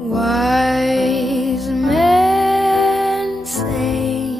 Wise men say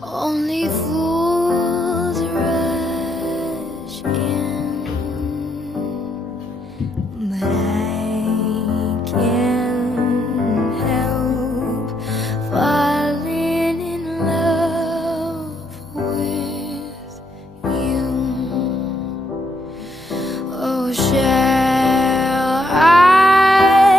only fools.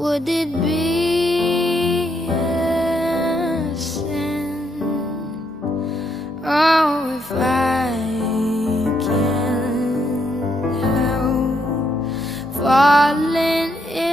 Would it be a sin? Oh, if I can't help falling in.